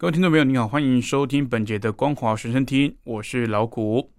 各位听众朋友，你好，欢迎收听本节的《光华随身听》，我是老谷。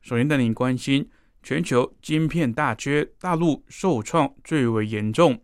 首先带您关心全球晶片大缺，大陆受创最为严重。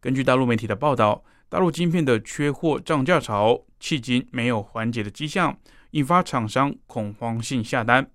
根据大陆媒体的报道，大陆晶片的缺货涨价潮迄今没有缓解的迹象。引发厂商恐慌性下单。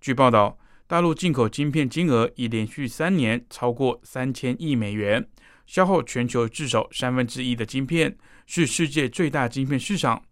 据报道，大陆进口晶片金额已连续三年超过三千亿美元，消耗全球至少三分之一的晶片，是世界最大晶片市场。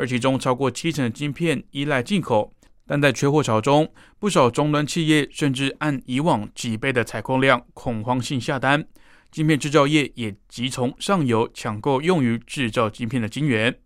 而其中超过七成的晶片依赖进口。但在缺货潮中，不少终端企业甚至按以往几倍的采购量恐慌性下单，晶片制造业也急从上游抢购用于制造晶片的晶圆。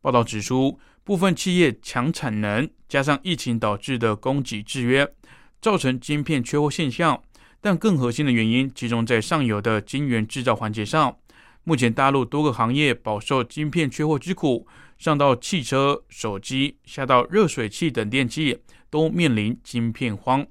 报道指出。部分企业抢产能，加上疫情导致的供给制约，造成晶片缺货现象。但更核心的原因集中在上游的晶圆制造环节上。目前，大陆多个行业饱受晶片缺货之苦，上到汽车、手机，下到热水器等电器，都面临晶片荒。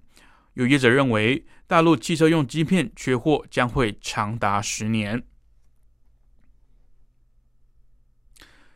有业者认为，大陆汽车用晶片缺货将会长达十年。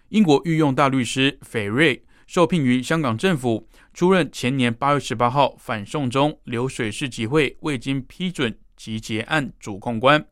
英国御用大律师斐瑞受聘于香港政府，出任前年八月十八号反送中流水式集会未经批准集结案主控官。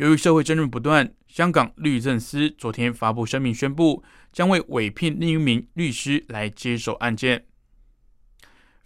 由于社会争论不断，香港律政司昨天发布声明，宣布将会委聘另一名律师来接手案件。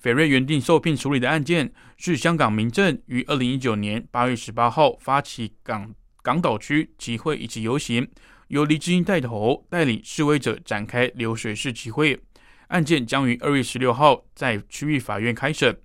斐瑞原定受聘处理的案件是香港民政于二零一九年八月十八号发起港港岛区集会以及游行。由黎智英带头带领示威者展开流水式集会，案件将于二月十六号在区域法院开审。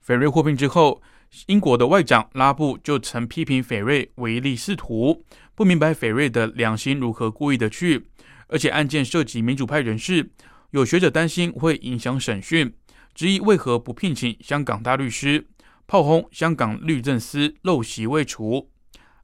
斐瑞获聘之后，英国的外长拉布就曾批评斐瑞唯利是图，不明白斐瑞的良心如何故意的去。而且案件涉及民主派人士，有学者担心会影响审讯，质疑为何不聘请香港大律师，炮轰香港律政司陋习未除。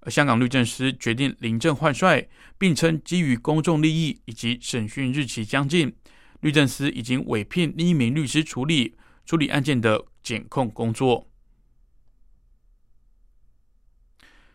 而香港律政司决定临阵换帅，并称基于公众利益以及审讯日期将近，律政司已经委聘另一名律师处理处理案件的检控工作。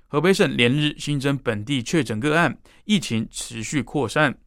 河北省连日新增本地确诊个案，疫情持续扩散。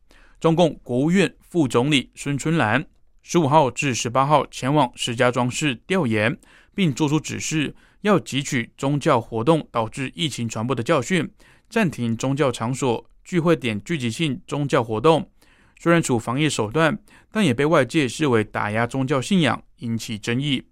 中共国务院副总理孙春兰十五号至十八号前往石家庄市调研，并作出指示。要汲取宗教活动导致疫情传播的教训，暂停宗教场所聚会点聚集性宗教活动。虽然处防疫手段，但也被外界视为打压宗教信仰，引起争议。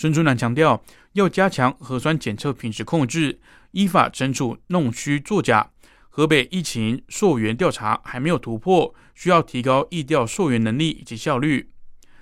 孙春兰强调，要加强核酸检测品质控制，依法惩处弄虚作假。河北疫情溯源调查还没有突破，需要提高疫调溯源能力以及效率。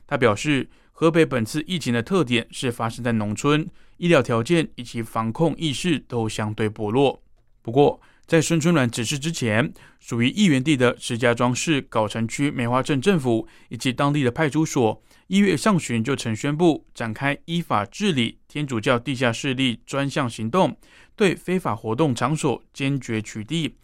他表示，河北本次疫情的特点是发生在农村。医疗条件以及防控意识都相对薄弱。不过，在孙春兰指示之前，属于议员地的石家庄市藁城区梅花镇政府以及当地的派出所，一月上旬就曾宣布展开依法治理天主教地下势力专项行动，对非法活动场所坚决取缔，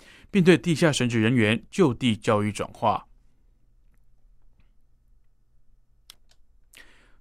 并对地下神职人员就地教育转化。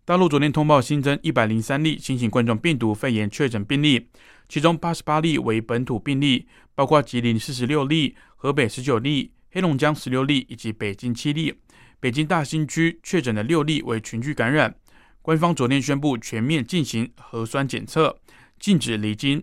大陆昨天通报新增一百零三例新型冠状病毒肺炎确诊病例，其中八十八例为本土病例，包括吉林四十六例、河北十九例、黑龙江十六例以及北京七例。北京大兴区确诊的六例为群聚感染。官方昨天宣布全面进行核酸检测，禁止离京。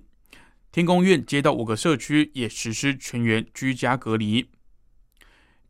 天宫院街道五个社区也实施全员居家隔离。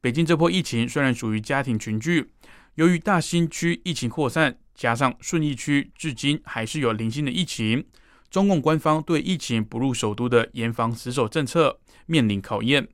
北京这波疫情虽然属于家庭群聚，由于大兴区疫情扩散。加上顺义区至今还是有零星的疫情，中共官方对疫情不入首都的严防死守政策面临考验。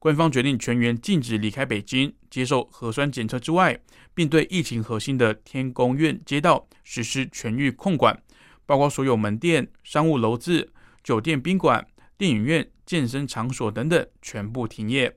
官方决定全员禁止离开北京，接受核酸检测之外，并对疫情核心的天宫院街道实施全域控管，包括所有门店、商务楼子、酒店、宾馆、电影院、健身场所等等全部停业，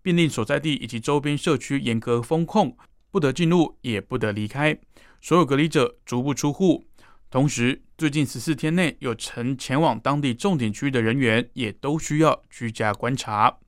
并令所在地以及周边社区严格封控。不得进入，也不得离开。所有隔离者足不出户。同时，最近十四天内有曾前往当地重点区域的人员，也都需要居家观察。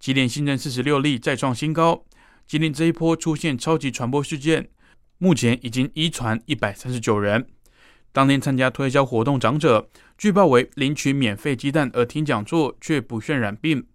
吉林新增四十六例，再创新高。吉林这一波出现超级传播事件，目前已经一传一百三十九人。当天参加推销活动长者，据报为领取免费鸡蛋而听讲座，却不渲染病。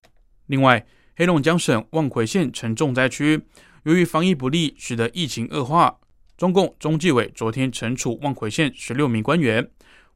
另外，黑龙江省望奎县成重灾区，由于防疫不力，使得疫情恶化。中共中纪委昨天惩处望奎县十六名官员，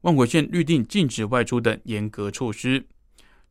望奎县律定禁止外出等严格措施。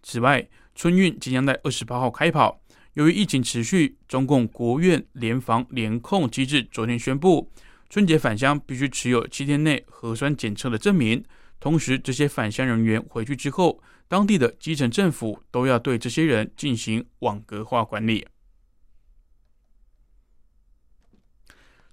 此外，春运即将在二十八号开跑。由于疫情持续，中共国务院联防联控机制昨天宣布，春节返乡必须持有七天内核酸检测的证明。同时，这些返乡人员回去之后，当地的基层政府都要对这些人进行网格化管理。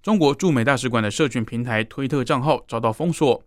中国驻美大使馆的社群平台推特账号遭到封锁，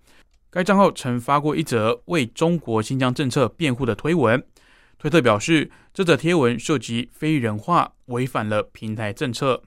该账号曾发过一则为中国新疆政策辩护的推文。推特表示，这则贴文涉及非人化，违反了平台政策。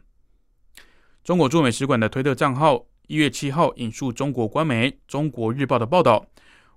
中国驻美使馆的推特账号一月七号引述中国官媒《中国日报》的报道，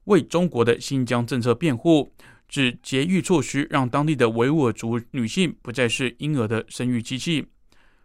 为中国的新疆政策辩护，指节育措施让当地的维吾尔族女性不再是婴儿的生育机器。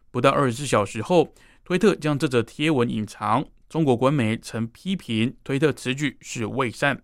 不到二十四小时后，推特将这则贴文隐藏。中国官媒曾批评推特此举是伪善。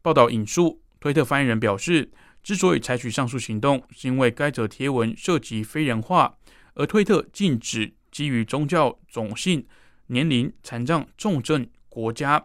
报道引述推特发言人表示。之所以采取上述行动，是因为该则贴文涉及非人化，而推特禁止基于宗教、种姓、年龄、残障、重症、国家、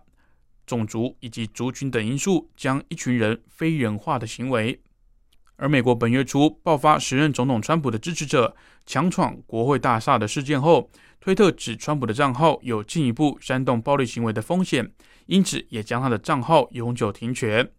种族以及族群等因素将一群人非人化的行为。而美国本月初爆发时任总统川普的支持者强闯国会大厦的事件后，推特指川普的账号有进一步煽动暴力行为的风险，因此也将他的账号永久停权。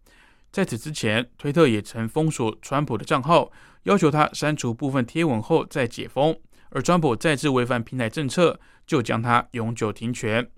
在此之前，推特也曾封锁川普的账号，要求他删除部分贴文后再解封。而川普再次违反平台政策，就将他永久停权。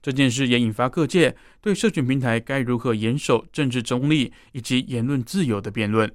这件事也引发各界对社群平台该如何严守政治中立以及言论自由的辩论。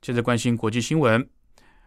接着关心国际新闻，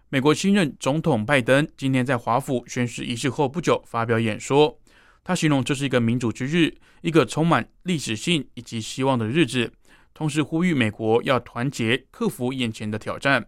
美国新任总统拜登今天在华府宣誓仪式后不久发表演说。他形容这是一个民主之日，一个充满历史性以及希望的日子，同时呼吁美国要团结，克服眼前的挑战。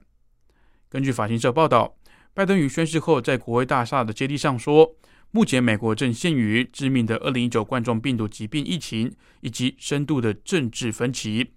根据法新社报道，拜登于宣誓后在国会大厦的阶梯上说：“目前美国正陷于致命的2019冠状病毒疾病疫情以及深度的政治分歧。”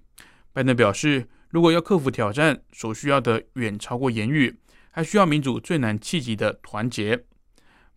拜登表示，如果要克服挑战，所需要的远超过言语，还需要民主最难企及的团结。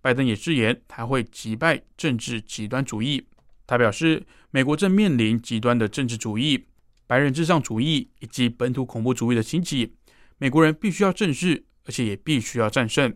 拜登也誓言他会击败政治极端主义。他表示，美国正面临极端的政治主义、白人至上主义以及本土恐怖主义的兴起，美国人必须要正视，而且也必须要战胜。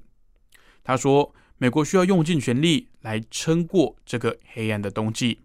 他说，美国需要用尽全力来撑过这个黑暗的冬季。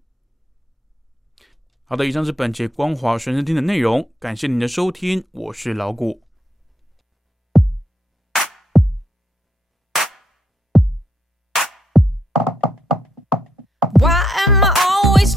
好的，以上是本节光华学生听的内容，感谢您的收听，我是老谷。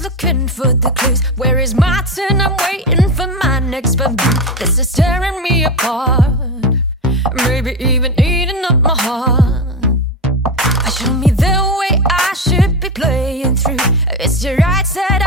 looking for the clues. Where is my turn? I'm waiting for my next but This is tearing me apart. Maybe even eating up my heart. Show me the way I should be playing through. It's your rights that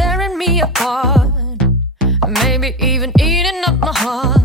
tearing me apart. Maybe even eating up my heart.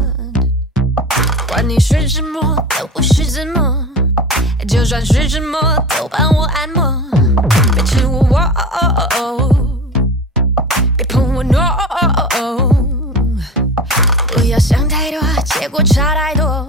管你是什么，都不是什么。就算是什么，都帮我按摩。别牵我，别碰我，no。不要想太多，结果差太多。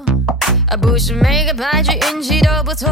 不是每个牌局运气都不错。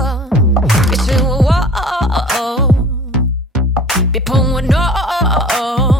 别牵我，别 be pulling no.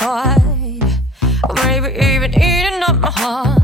apart. Or maybe even eating up my heart.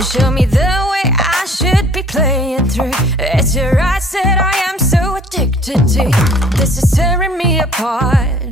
Show me the way I should be playing through. It's your eyes that I am so addicted to. This is tearing me apart.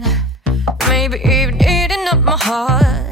Maybe even eating up my heart.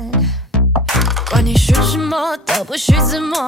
管你是什么都不许自摸，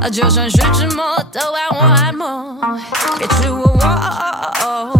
啊，就算是沉默都让我按摩。别吃我我，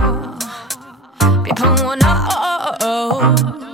别碰我 no。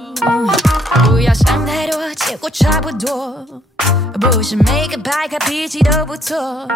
不要想太多，结果差不多。不是每个牌卡脾气都不错。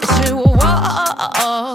别吃我我，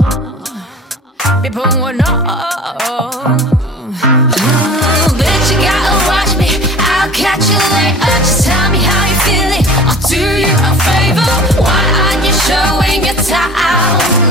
别碰我 no。Bitch, you gotta watch me. I'll catch you later. Just tell me how you feeling. I'll do you a favor. Why aren't you showing your towels?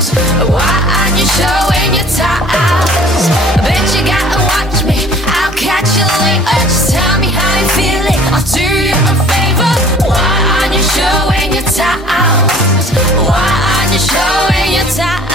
Showing your towels? Why aren't you showing your towels?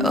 我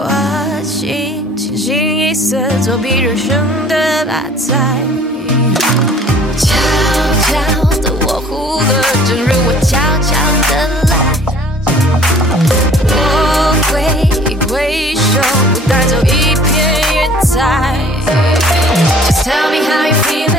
心清清一色，作弊人生的把菜。悄悄的我糊了，正如我悄悄的来。我挥挥手，带走一 Just tell me how you feel.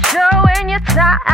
showing your time.